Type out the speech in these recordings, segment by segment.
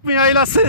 Çekme yaylası.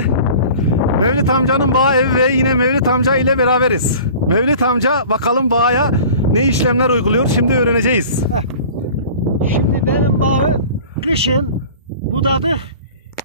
Mevlüt amcanın bağ evi ve yine Mevlüt amca ile beraberiz. Mevlüt amca bakalım bağa ne işlemler uyguluyor şimdi öğreneceğiz. Şimdi benim bağı kışın budadık.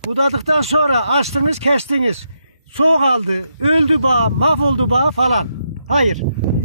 Budadıktan sonra astınız kestiniz. Soğuk aldı, öldü bağ, mahvoldu bağ falan. Hayır.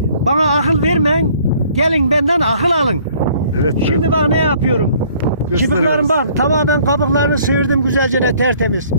Bana akıl vermeyin. Gelin benden akıl alın. Evet. Şimdi bak ne yapıyorum. Kibirlerim bak tamamen kabuklarını sıyırdım güzelce ne tertemiz.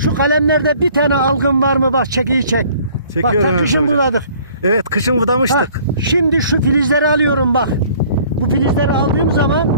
Şu kalemlerde bir tane algın var mı bak çekiyi çek. bak Çekiyorum ta evet kışın buladık. Evet kışın budamıştık. şimdi şu filizleri alıyorum bak. Bu filizleri aldığım zaman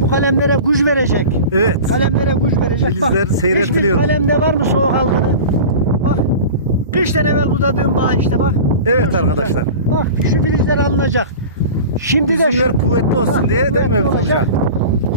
bu kalemlere güç verecek. Evet. Kalemlere güç verecek. Filizler bak, seyrettiriyor. Hiçbir kalemde var mı soğuk algını? Bak. Kıştan evvel budadığım bağ işte bak. Evet arkadaşlar. Bak şu filizler alınacak. Şimdi de şu kuvvetli olsun diye değil mi olacak.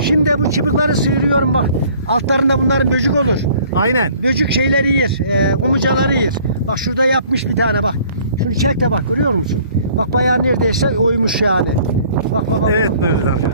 Şimdi bu çıbıkları sıyırıyorum bak. Altlarında bunların böcük olur. Aynen. Böcük şeyleri yer, e, umucaları yer. Bak şurada yapmış bir tane bak. Şunu çek de bak görüyor musun? Bak bayağı neredeyse oymuş yani. Bak bak bak. Evet amca.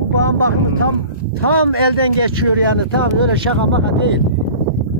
Bu bağın bakımı tam tam elden geçiyor yani. Tam öyle şaka maka değil.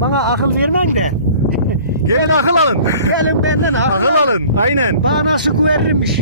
Bana akıl vermen de. Gelin akıl alın. Gelin benden akıl. akıl alın. Aynen. Bana nasıl güvenirmiş.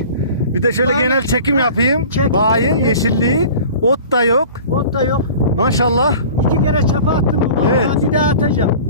Bir de şöyle genel çekim yapayım. Çek. Bağı, yeşilliği, ot da yok. Ot da yok. Maşallah. İki kere çapa attım bu bağa. Evet. Bir daha atacağım.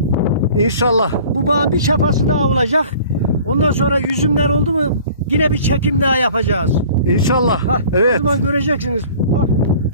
İnşallah. Bu bağ bir çapası daha olacak. Ondan sonra yüzümler oldu mu yine bir çekim daha yapacağız. İnşallah. Bak, Evet. O zaman göreceksiniz. Bak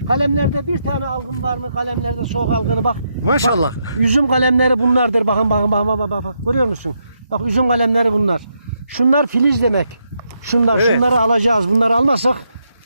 kalemlerde bir tane algın var mı? Kalemlerde soğuk algını bak. Maşallah. Üzüm kalemleri bunlardır. Bakın bakın bakın bakın. bakın. Görüyor musun? Bak üzüm kalemleri bunlar. Şunlar filiz demek. Şunlar Evet. şunları alacağız. Bunları almazsak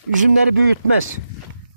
üzümleri büyütmez.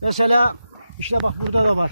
Mesela işte bak burada da var.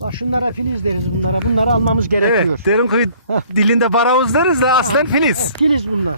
Bak şunlara filiz deriz bunlara. Bunları almamız gerekiyor. Evet. Derinköy dilinde baravuz deriz de aslen filiz. Filiz bunlar.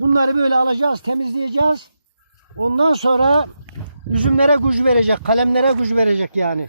Bunları böyle alacağız, temizleyeceğiz. Ondan sonra üzümlere güç verecek, kalemlere güç verecek yani.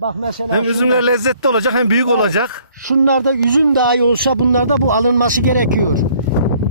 Bak mesela Hem şurada- üzümler lezzetli olacak hem büyük olacak. Şunlarda üzüm dahi olsa bunlarda bu alınması gerekiyor.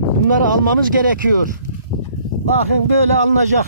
Bunları almamız gerekiyor. Bakın böyle alınacak.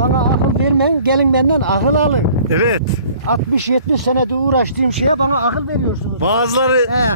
Bana akıl vermeyin, gelin benden akıl alın. Evet. 60-70 senede uğraştığım şeye bana akıl veriyorsunuz. Bazıları He.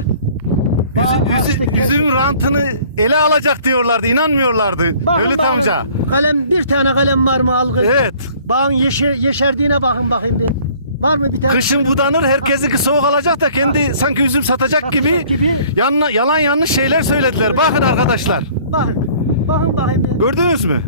üzü- üzü- üzüm rantını ele alacak diyorlardı. inanmıyorlardı. Bakın, bakın. amca. Kalem bir tane kalem var mı algın? Evet. Bağın yeşer, yeşerdiğine bakın bakayım bir. Var mı bir tane? Kışın budanır herkesi soğuk alacak da kendi sanki üzüm satacak gibi, gibi. yanla- yalan yanlış şeyler söylediler. Bakın arkadaşlar. Bakın. Bakın bakayım bir. Gördünüz mü?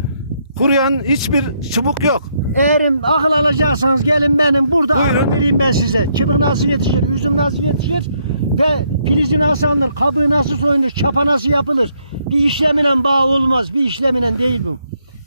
Kuruyan hiçbir çubuk yok. Eğerim akıl alacaksanız gelin benim burada Buyurun. akıl vereyim ben size. Çıbık nasıl yetişir, üzüm nasıl yetişir ve filizi nasıl alınır, kabuğu nasıl soyulur, çapa nasıl yapılır. Bir işlemle bağ olmaz, bir işlemle değil bu.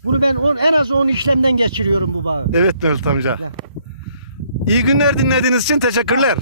Bunu ben on, en az 10 işlemden geçiriyorum bu bağı. Evet Mevlüt amca. İyi günler dinlediğiniz için teşekkürler.